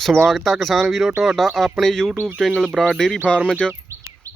ਸਵਾਗਤ ਆ ਕਿਸਾਨ ਵੀਰੋ, ਤੁਹਾਡਾ ਆਪਣੇ YouTube channel Brar dairy farm 'ਚ।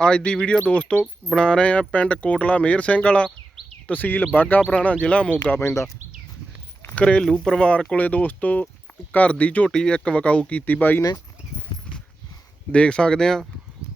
ਅੱਜ ਦੀ ਵੀਡੀਓ ਦੋਸਤੋ, ਬਣਾ ਰਹੇ ਆ ਪਿੰਡ ਕੋਟਲਾ ਮੇਰ ਸਿੰਘ ਵਾਲਾ, ਤਹਿਸੀਲ ਬਾਗਾ ਪੁਰਾਣਾ, ਜ਼ਿਲ੍ਹਾ ਮੋਗਾ ਪੈਂਦਾ। ਘਰੇਲੂ ਪਰਿਵਾਰ ਕੋਲੇ ਦੋਸਤੋ, ਘਰ ਦੀ ਝੋਟੀ ਇੱਕ ਵਕਾਊ ਕੀਤੀ ਬਾਈ ਨੇ। ਦੇਖ ਸਕਦੇ ਆ,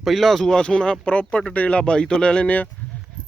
ਪਹਿਲਾ ਸੂਆ ਸੂਣਾ ਪ੍ਰੋਪਰ ਡਿਟੇਲ ਆ ਬਾਈ ਤੋਂ ਲੈ ਲੈਨੇ ਆ।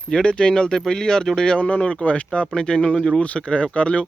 ਜਿਹੜੇ ਚੈਨਲ ਤੇ ਪਹਿਲੀ ਵਾਰ ਜੁੜੇ ਆ, ਉਹਨਾਂ ਨੂੰ ਰਿਕੁਐਸਟ ਆ, ਆਪਣੇ ਚੈਨਲ ਨੂੰ ਜਰੂਰ ਸਬਸਕ੍ਰਾਈਬ ਕਰ ਲਿਓ।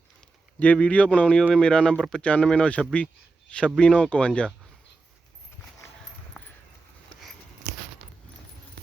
ਜੇ ਵੀਡੀਓ ਬਣਾਉਣੀ ਹੋਵੇ, ਮੇਰਾ ਨੰਬਰ 95926 26951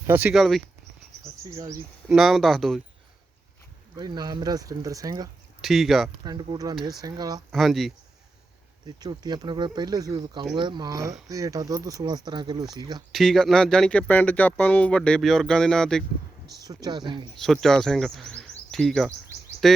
ਸਤਿ ਸ਼੍ਰੀ ਅਕਾਲ ਬਈ। ਸਤਿ ਸ਼੍ਰੀ ਅਕਾਲ ਜੀ। ਨਾਮ ਦੱਸ ਦਿਓ ਜੀ। ਬਈ ਨਾਮ ਮੇਰਾ ਸੁਰਿੰਦਰ ਸਿੰਘ ਠੀਕ ਆ। ਪਿੰਡ ਕੋਟਲਾ ਮੇਰ ਸਿੰਘ ਵਾਲਾ। ਹਾਂਜੀ। ਤੇ ਝੋਟੀ ਆਪਣੇ ਕੋਲ ਪਹਿਲੇ ਸੂਏ ਵਿਕਾਊ ਹੈ ਮਾਲ ਤੇ ਹੇਠਾਂ ਦੁੱਧ 16 17 ਕਿਲੋ ਸੀਗਾ। ਠੀਕ ਆ। ਨਾ ਜਾਨੀ ਕਿ ਪਿੰਡ 'ਚ ਆਪਾਂ ਨੂੰ ਵੱਡੇ ਬਜ਼ੁਰਗਾਂ ਦੇ ਨਾਂ ਤੇ ਸੁੱਚਾ ਸਿੰਘ। ਸੁੱਚਾ ਸਿੰਘ। ਠੀਕ ਆ। ਤੇ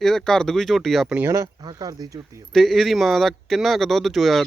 ਇਹਦਾ ਘਰ ਦੀ ਕੋਈ ਝੋਟੀ ਆ ਆਪਣੀ ਹਨਾ? ਹਾਂ ਘਰ ਦੀ ਝੋਟੀ ਤੇ ਇਹਦੀ ਮਾਂ ਦਾ ਕਿੰਨਾ ਕੁ ਦੁੱਧ ਚੋਇਆ?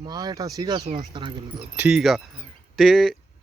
ਮਾਂ ਹੇਠਾਂ ਸੀਗਾ 16 17 ਕਿਲੋ ਦੁੱਧ। ਠੀਕ ਆ। ਤੇ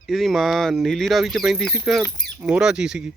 ਇਹਦੀ ਮਾਂ ਨੀਲੀ ਰਾਵੀ 'ਚ ਪੈਂਦੀ ਸੀ ਕਿ ਮੋਹਰਾ 'ਚ ਹੀ ਸੀਗੀ?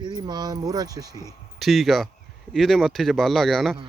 ਇਹਦੀ ਮਾਂ ਮੋਹਰਾ ਚ ਸੀ। ਠੀਕ ਆ। ਇਹਦੇ ਮੱਥੇ 'ਚ ਬੱਲ ਆ ਗਿਆ ਨਾ ਹਾਂ।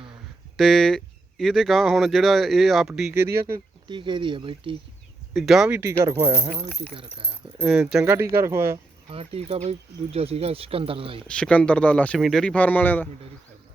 ਤੇ ਇਹਦੇ ਗਾਂ ਹੁਣ ਜਿਹੜਾ ਇਹ ਆਪ ਟੀਕੇ ਦੀ ਆ ਕਿ ਟੀਕੇ ਦੀ ਹੈ ਬਈ ਟੀਕਾ ਇਹ ਗਾਂ ਵੀ ਟੀਕਾ ਰਖਵਾਇਆ ਹੈ? ਵੀ ਟੀਕਾ ਰਖਾਇਆ। ਚੰਗਾ ਟੀਕਾ ਰਖਵਾਇਆ? ਹਾਂ ਟੀਕਾ ਬਈ ਦੂਜਾ ਸੀਗਾ ਸਿਕੰਦਰ ਦਾ ਜੀ। ਸਿਕੰਦਰ ਦਾ ਲక్ష్ਮੀ ਡੇਰੀ ਫਾਰਮ ਵਾਲਿਆਂ ਦਾ?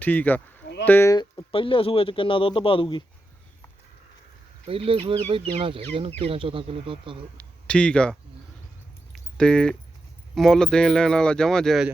ਠੀਕ ਆ। ਤੇ ਪਹਿਲੇ ਸੂਏ 'ਚ ਕਿੰਨਾ ਦੁੱਧ ਪਾ ਦੂਗੀ? ਪਹਿਲੇ ਸੂਏ 'ਚ ਬਈ ਦੇਣਾ ਚਾਹੀਦਾ ਇਹਨੂੰ 13 14 ਕਿਲੋ ਦੁੱਧ ਤਾਂ ਦਿਓ। ਠੀਕ ਆ। ਤੇ ਮੁੱਲ ਦੇਣ ਲੈਣ ਵਾਲਾ ਜਮਾਂ ਜਾਇਜ਼?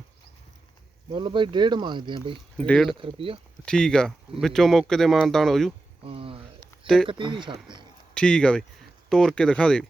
ਮੁੱਲ ਬਈ ਡੇਢ ਮੰਗਦੇ ਆ ਬਈ ਡੇਢ? ਲੱਖ ਰੁਪਈਆ। ਠੀਕ ਆ। ਵਿੱਚੋਂ ਮੌਕੇ ਤੇ ਮਾਨਦਾਨ ਹੋ ਜੂ। ਹਾਂ ਤੇ- ਇੱਕ ਤੀਹ ਦੀ ਛੱਡ ਦਿਆਂਗੇ। ਠੀਕ ਆ ਬਈ ਤੋੜ ਕੇ ਦਿਖਾ ਦੇ।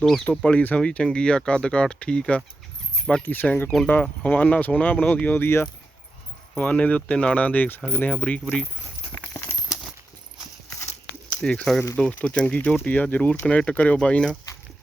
ਦੋਸਤੋ, ਪਲੀ ਸੰਵੀ ਚੰਗੀ ਆ, ਕੱਦ ਕਾਠ ਠੀਕ ਆ। ਬਾਕੀ ਸਿੰਘ ਕੁੰਡਾ ਹਵਾਨਾ ਸੋਹਣਾ ਬਣਾਉਂਦੀ ਆਉਂਦੀ ਆ। ਹਵਾਨੇ ਦੇ ਉੱਤੇ ਨਾੜਾਂ ਦੇਖ ਸਕਦੇ ਆ, ਬਰੀਕ ਬਰੀਕ। ਦੇਖ ਸਕਦੇ ਦੋਸਤੋ, ਚੰਗੀ ਝੋਟੀ ਆ, ਜਰੂਰ ਕਨੈਕਟ ਕਰਿਓ ਬਾਈ ਨਾਲ।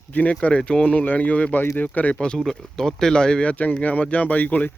ਜਿਹਨੇ ਘਰੇ ਚੋਣ ਨੂੰ ਲੈਣੀ ਹੋਵੇ ਬਾਈ ਦੇ, ਘਰੇ ਪਸ਼ੂ ਰ- ਦੁੱਧ ਲਾਏ ਵੇ ਆ, ਚੰਗੀਆਂ ਮੱਝਾਂ ਬਾਈ ਕੋਲੇ।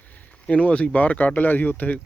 ਇਹਨੂੰ ਅਸੀਂ ਬਾਹਰ ਕੱਢ ਲਿਆ ਸੀ ਉੱਥੇ।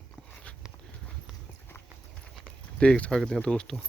ਦੇਖ ਸਕਦੇ ਆ ਦੋਸਤੋ।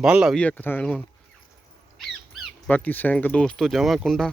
ਬੰਨ ਲਾ ਵੀ ਇੱਕ ਥਾਂ ਇਹਨੂੰ ਬਾਕੀ ਸਿੰਘ ਦੋਸਤੋ ਜਮਾਂ ਕੁੰਡਾ।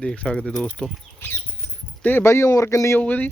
ਦੇਖ ਸਕਦੇ ਦੋਸਤੋ। ਤੇ ਬਾਈ ਉਮਰ ਕਿੰਨੀ ਹੋਊ ਇਹਦੀ?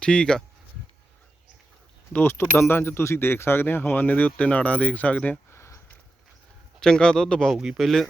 ਠੀਕ ਆ। ਦੋਸਤੋ ਦੰਦਾਂ 'ਚ ਤੁਸੀਂ ਦੇਖ ਸਕਦੇ ਆ ਹਵਾਨੇ ਦੇ ਉੱਤੇ ਨਾੜਾਂ ਦੇਖ ਸਕਦੇ ਆ। ਚੰਗਾ ਦੁੱਧ ਪਾਊਗੀ ਪਹਿਲੇ।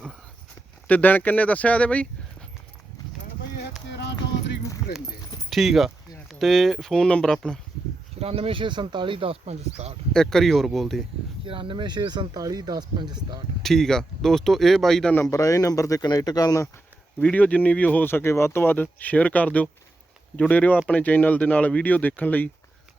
ਤੇ ਦਿਨ ਕਿੰਨੇ ਦੱਸਿਆ ਇਹਦੇ ਬਾਈ? ਬਈ ਇਹ 13 14 ਤਰੀਕ ਨੂੰ ਰਹਿੰਦੇ ਠੀਕ ਆ। ਤੇ ਫੋਨ ਨੰਬਰ ਆਪਣਾ? 94647 10567 ਇੱਕ ਵਾਰੀ ਹੋਰ ਬੋਲ ਦੇ 94647 10567 ਠੀਕ ਆ। ਦੋਸਤੋ ਇਹ ਬਾਈ ਦਾ ਨੰਬਰ ਆ ਇਹ ਨੰਬਰ ਤੇ ਕਨੈਕਟ ਕਰਨਾ ਵੀਡੀਓ ਜਿੰਨੀ ਵੀ ਹੋ ਸਕੇ ਵੱਧ ਤੋਂ ਵੱਧ ਸ਼ੇਅਰ ਕਰ ਦਿਓ। ਜੁੜੇ ਰਹੋ ਆਪਣੇ ਚੈਨਲ ਦੇ ਨਾਲ ਵੀਡੀਓ ਦੇਖਣ ਲਈ।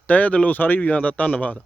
ਤਹਿ ਦਿਲੋਂ ਸਾਰੀ ਵੀਰਾਂ ਦਾ ਧੰਨਵਾਦ।